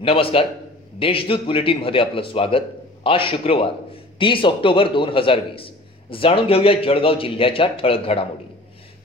नमस्कार. देशदूत बुलेटिनमध्ये आपलं स्वागत. आज शुक्रवार तीस ऑक्टोबर दोन हजार वीस. जाणून घेऊया जळगाव जिल्ह्याच्या ठळक घडामोडी.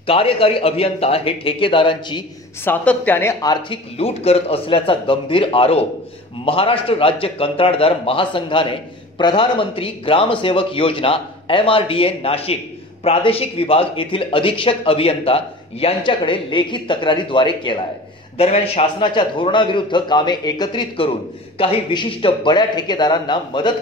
कार्यकारी अभियंता हे ठेकेदारांची सातत्याने आर्थिक लूट करत असल्याचा गंभीर आरोप महाराष्ट्र राज्य कंत्राटदार महासंघाने प्रधानमंत्री ग्रामसेवक योजना M R D A Nashik प्रादेशिक विभाग येथील अधीक्षक अभियंता यांच्याकडे लेखी तक्रारीद्वारे केला आहे दरम्यान शासनाच्या धोरणाविरुद्ध कामे एकत्रित करून काही विशिष्ट बड्या ठेकेदारांना मदत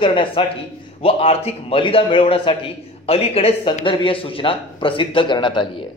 करण्यासाठी व आर्थिक मलिदा मिळवण्यासाठी अलीकडे संदर्भीय सूचना प्रसिद्ध करण्यात आली आहे.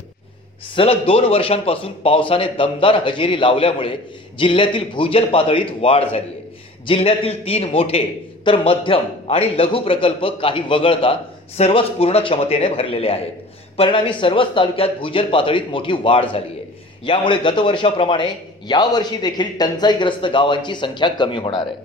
सलग दोन वर्षांपासून पावसाने दमदार हजेरी लावल्यामुळे जिल्ह्यातील भूजल पातळीत वाढ झाली आहे. जिल्ह्यातील तीन मोठे तर मध्यम आणि लघु प्रकल्प काही वगळता सर्वच पूर्ण क्षमतेने भरलेले आहेत. परिणामी सर्वच तालुक्यात भूजल पातळीत मोठी वाढ झाली आहे. यामुळे गतवर्षाप्रमाणे यावर्षी देखील टंचाईग्रस्त गावांची संख्या कमी होणार आहे.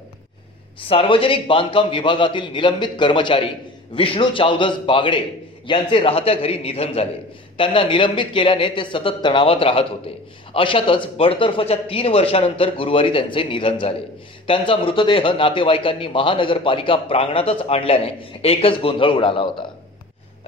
सार्वजनिक बांधकाम विभागातील निलंबित कर्मचारी विष्णू चावदस बागडे यांचे राहत्या घरी निधन झाले. त्यांना निलंबित केल्याने ते सतत तणावात राहत होते. अशातच बडतर्फच्या तीन वर्षानंतर गुरुवारी त्यांचे निधन झाले. त्यांचा मृतदेह नातेवाईकांनी महानगरपालिका प्रांगणातच आणल्याने एकच गोंधळ उडाला होता.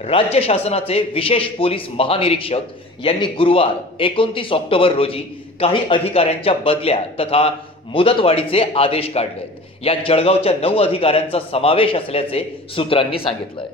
राज्य शासनाचे विशेष पोलीस महानिरीक्षक यांनी गुरुवार एकोणतीस ऑक्टोबर रोजी काही अधिकाऱ्यांच्या बदल्या तथा मुदतवाढीचे आदेश काढले या जळगावच्या नऊ अधिकाऱ्यांचा समावेश असल्याचे सूत्रांनी सांगितलंय.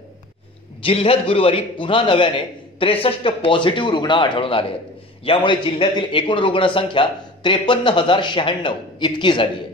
जिल्ह्यात गुरुवारी पुन्हा नव्याने त्रेसष्ट पॉझिटिव्ह रुग्ण आढळून आले आहेत. यामुळे जिल्ह्यातील एकूण रुग्णसंख्या त्रेपन्न हजार शहाण्णव इतकी झाली आहे.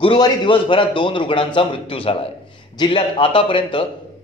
गुरुवारी दिवसभरात दोन रुग्णांचा मृत्यू झाला आहे जिल्ह्यात आतापर्यंत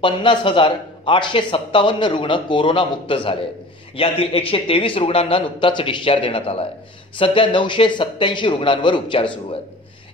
पन्नास हजार आठशे सत्तावन्न रुग्ण कोरोनामुक्त झाले आहेत. यातील एकशे तेवीस रुग्णांना नुकताच डिस्चार्ज देण्यात आला आहे. सध्या नऊशे सत्याऐंशी रुग्णांवर उपचार सुरू आहेत.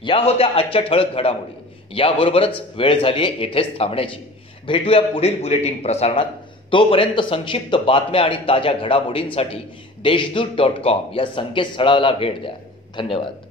या होत्या आजच्या ठळक घडामोडी. याबरोबरच वेळ झाली आहे येथेच थांबण्याची. भेटूया पुढील बुलेटिन प्रसारणात. तोपर्यंत संक्षिप्त बातम्या आणि ताज्या घडामोडींसाठी देशदूत डॉट कॉम या संकेतस्थळाला भेट द्या. धन्यवाद.